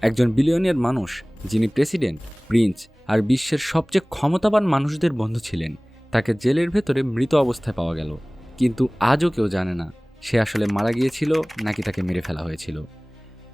একজন বিলিয়নিয়ার মানুষ যিনি প্রেসিডেন্ট, প্রিন্স আর বিশ্বের সবচেয়ে ক্ষমতাবান মানুষদের বন্ধু ছিলেন। তাকে জেলের ভেতরে মৃত অবস্থায় পাওয়া গেল। কিন্তু আজও কেউ জানে না সে আসলে মারা গিয়েছিল নাকি তাকে মেরে ফেলা হয়েছিল।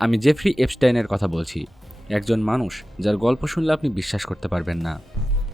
আমি জেফ্রি এপস্টাইনের কথা বলছি। একজন মানুষ যার গল্প শুনলে আপনি বিশ্বাস করতে পারবেন না।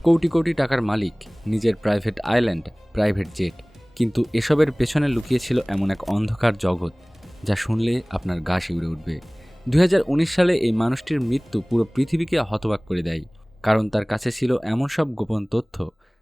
কোটি কোটি টাকার মালিক, নিজের প্রাইভেট আইল্যান্ড, প্রাইভেট জেট, কিন্তু এসবের পেছনে লুকিয়েছিল এমন এক অন্ধকার জগৎ যা শুনলে আপনার গা শিউরে উঠবে। দুই হাজার উনিশ সালে এই মানুষটির মৃত্যু পুরো পৃথিবীকে হতবাক করে দেয়, কারণ তার কাছে ছিল এমন সব গোপন তথ্য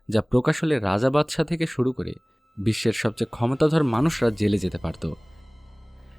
যা প্রকাশ হলে রাজা বাদশাহ থেকে শুরু করে বিশ্বের সবচেয়ে ক্ষমতাধর মানুষরা জেলে যেতে পারত।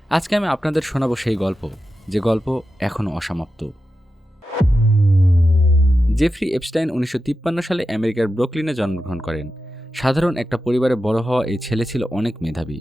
আজকে আমি আপনাদের শোনাবো সেই গল্প, যে গল্প এখনও অসমাপ্ত। জেফ্রি এপস্টাইন উনিশশো তিপ্পান্ন সালে আমেরিকার ব্রুকলিনে জন্মগ্রহণ করেন। সাধারণ একটা পরিবারে বড় হওয়া এই ছেলে ছিল অনেক মেধাবী।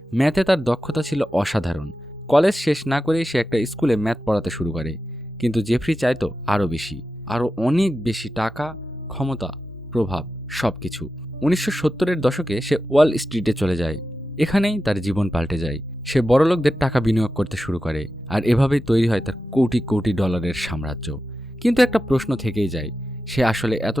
ম্যাথে তার দক্ষতা ছিল অসাধারণ। কলেজ শেষ না করেই সে একটা স্কুলে ম্যাথ পড়াতে শুরু করে। কিন্তু জেফ্রি চাইতো আরও বেশি, আরও অনেক বেশি টাকা, ক্ষমতা, প্রভাব সব কিছু উনিশশো সত্তরের দশকে সে ওয়াল স্ট্রিটে চলে যায়। এখানেই তার জীবন পাল্টে যায়। সে বড়লোকদের টাকা বিনিয়োগ করতে শুরু করে, আর এভাবেই তৈরি হয় তার কোটি কোটি ডলারের সাম্রাজ্য। কিন্তু একটা প্রশ্ন থেকেই যায়, সে আসলে এত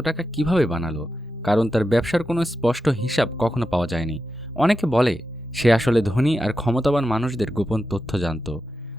টাকা কীভাবে বানালো? কারণ তার ব্যবসার কোনো স্পষ্ট হিসাব কখনো পাওয়া যায়নি। অনেকে বলে সে আসলে ধনী আর ক্ষমতাবান মানুষদের গোপন তথ্য জানত,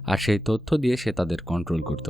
আর সেই তথ্য দিয়ে সে তাদের কন্ট্রোল করত।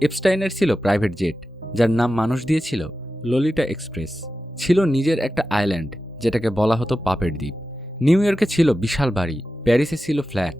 এপস্টাইনের ছিল প্রাইভেট জেট যার নাম মানুষ দিয়েছিল ললিটা এক্সপ্রেস ছিল নিজের একটা আইল্যান্ড যেটাকে বলা হতো পাপের দ্বীপ। নিউ ইয়র্কে ছিল বিশাল বাড়ি প্যারিসে ছিল ফ্ল্যাট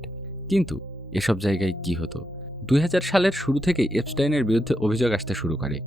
কিন্তু এসব জায়গায় কি হতো? দুই হাজার সালের শুরু থেকেই এপস্টাইনের বিরুদ্ধে অভিযোগ আসতে শুরু করে।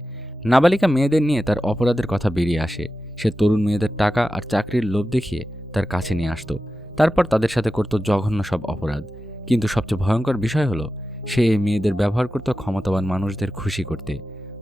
নাবালিকা মেয়েদের নিয়ে তার অপরাধের কথা বেরিয়ে আসে। সে তরুণ মেয়েদের টাকা আর চাকরির লোভ দেখিয়ে তার কাছে নিয়ে আসতো। তারপর তাদের সাথে করত জঘন্য সব অপরাধ। কিন্তু সবচেয়ে ভয়ঙ্কর বিষয় হলো, সে এই মেয়েদের ব্যবহার করত ক্ষমতাবান মানুষদের খুশি করতে।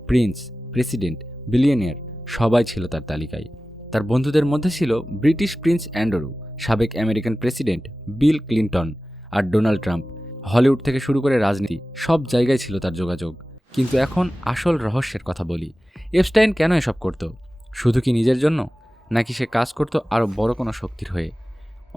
প্রিন্স, প্রেসিডেন্ট, বিলিয়নিয়ার সবাই ছিল তার তালিকায়। তার বন্ধুদের মধ্যে ছিল ব্রিটিশ প্রিন্স অ্যান্ডরু, সাবেক আমেরিকান প্রেসিডেন্ট বিল ক্লিন্টন আর ডোনাল্ড ট্রাম্প। হলিউড থেকে শুরু করে রাজনীতি, সব জায়গায় ছিল তার যোগাযোগ। কিন্তু এখন আসল রহস্যের কথা বলি, এপস্টাইন কেন এসব করত? শুধু কি নিজের জন্য? নাকি সে কাজ করত আরও বড় কোনো শক্তির হয়ে?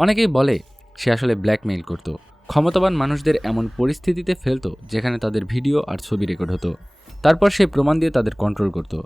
অনেকেই বলে, সে আসলে ব্ল্যাকমেইল করত। ক্ষমতাবান মানুষদের এমন পরিস্থিতিতে ফেলতো, যেখানে তাদের ভিডিও আর ছবি রেকর্ড হতো। তারপর সে প্রমাণ দিয়ে তাদের কন্ট্রোল করত।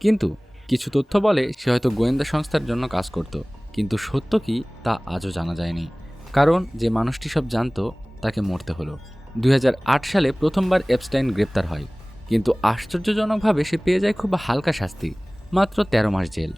কিন্তু কিছু তথ্য বলে, সে হয়তো গোয়েন্দা সংস্থার জন্য কাজ করত। কিন্তু সত্য কি, তা আজও জানা যায়নি। কারণ যে মানুষটি সব জানতো, তাকে মরতে হলো। দুই হাজার আট সালে প্রথমবার এপস্টাইন গ্রেপ্তার হয়। কিন্তু আশ্চর্যজনকভাবে সে পেয়ে যায় খুব হালকা শাস্তি, মাত্র তেরো মাস জেল।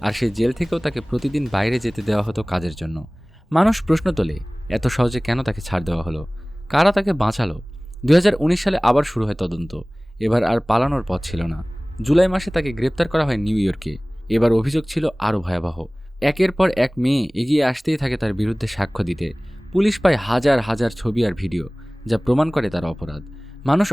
আর সেই জেল থেকেও তাকে প্রতিদিন বাইরে যেতে দেওয়া হতো কাজের জন্য। মানুষ প্রশ্ন তোলে, এত সহজে কেন তাকে ছাড় দেওয়া হলো? কারা তাকে বাঁচালো? দুই হাজার উনিশ সালে আবার শুরু হয় তদন্ত। এবার আর পালানোর পথ ছিল না। জুলাই মাসে তাকে গ্রেপ্তার করা হয় নিউ ইয়র্কে। এবার অভিযোগ ছিল আরও ভয়াবহ। একের পর এক মেয়ে এগিয়ে আসতেই থাকে তার বিরুদ্ধে সাক্ষ্য দিতে। পুলিশ পায় হাজার হাজার ছবি আর ভিডিও, যা প্রমাণ করে তার অপরাধ। মানুষ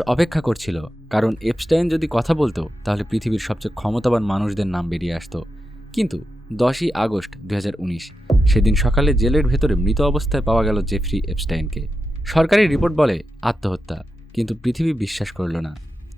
অপেক্ষা করছিল, কারণ এপস্টাইন যদি কথা বলতো, তাহলে পৃথিবীর সবচেয়ে ক্ষমতাবান মানুষদের নাম বেরিয়ে আসতো। কিন্তু দশই আগস্ট দুই হাজার উনিশ সেদিন সকালে জেলের ভেতরে মৃত অবস্থায় পাওয়া গেল জেফ্রি এপস্টাইনকে। সরকারি রিপোর্ট বলে আত্মহত্যা, কিন্তু পৃথিবী বিশ্বাস করল না।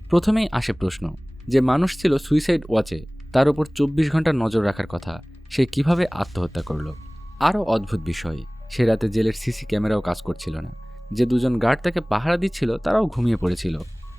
প্রথমেই আসে প্রশ্ন, যে মানুষ ছিল সুইসাইড ওয়াচে, তার উপর চব্বিশ ঘণ্টা নজর রাখার কথা, সে কীভাবে আত্মহত্যা করল? আরও অদ্ভুত বিষয়, সে রাতে জেলের সিসি ক্যামেরাও কাজ করছিল না। যে দুজন গার্ড তাকে পাহারা দিচ্ছিল, তারাও ঘুমিয়ে পড়েছিল,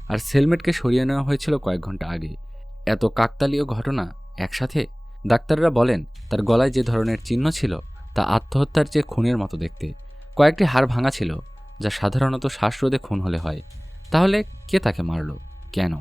আর সেলমেটকে সরিয়ে নেওয়া হয়েছিল কয়েক ঘণ্টা আগে। এত কাকতালীয় ঘটনা একসাথে? ডাক্তাররা বলেন, তার গলায় যে ধরনের চিহ্ন ছিল তা আত্মহত্যার চেয়ে খুনের মতো দেখতে। কয়েকটি হাড় ভাঙা ছিল, যা সাধারণত শ্বাসরোধে খুন হলে হয়। তাহলে কে তাকে মারল? কেন?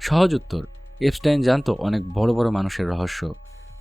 সহজ উত্তর, এপস্টাইন জানতো অনেক বড় বড় মানুষের রহস্য।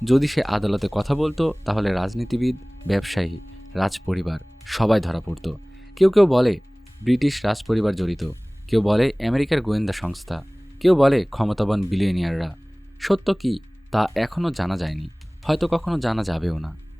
যদি সে আদালতে কথা বলতো, তাহলে রাজনীতিবিদ, ব্যবসায়ী, রাজপরিবার সবাই ধরা পড়ত। কেউ কেউ বলে, ব্রিটিশ রাজপরিবার জড়িত। কেউ বলে, আমেরিকার গোয়েন্দা সংস্থা। কেউ বলে, ক্ষমতাবান বিলিয়নিয়াররা সত্য কি? তা এখনও জানা যায়নি। হয়তো কখনো জানা যাবেও না।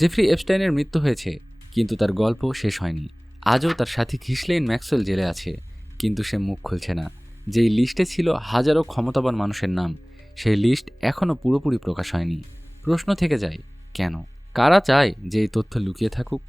জেফ্রি এপস্টাইনের মৃত্যু হয়েছে, কিন্তু তার গল্প শেষ হয়নি। আজও তার সাথী ঘিসলেইন ম্যাক্সওয়েল জেলে আছে, কিন্তু সে মুখ খুলছে না। যেই লিস্টে ছিল হাজারো ক্ষমতাবান মানুষের নাম, সেই লিস্ট এখনও পুরোপুরি প্রকাশ হয়নি। প্রশ্ন থেকে যায়, কেন? কারা চায় যে এই তথ্য লুকিয়ে থাকুক?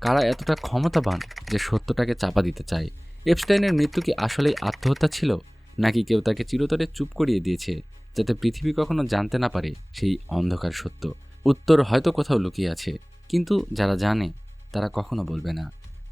কারা এতটা ক্ষমতাবান যে সত্যটাকে চাপা দিতে চায়? এপস্টাইনের মৃত্যু কি আসলেই আত্মহত্যা ছিল? নাকি কেউ তাকে চিরতরে চুপ করিয়ে দিয়েছে, যাতে পৃথিবী কখনো জানতে না পারে সেই অন্ধকার সত্য? উত্তর হয়তো কোথাও লুকিয়ে আছে, কিন্তু যারা জানে, তারা কখনো বলবে না।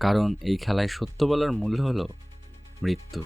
কারণ এই খেলায় সত্য বলার মূল্য হলো মৃত্যু।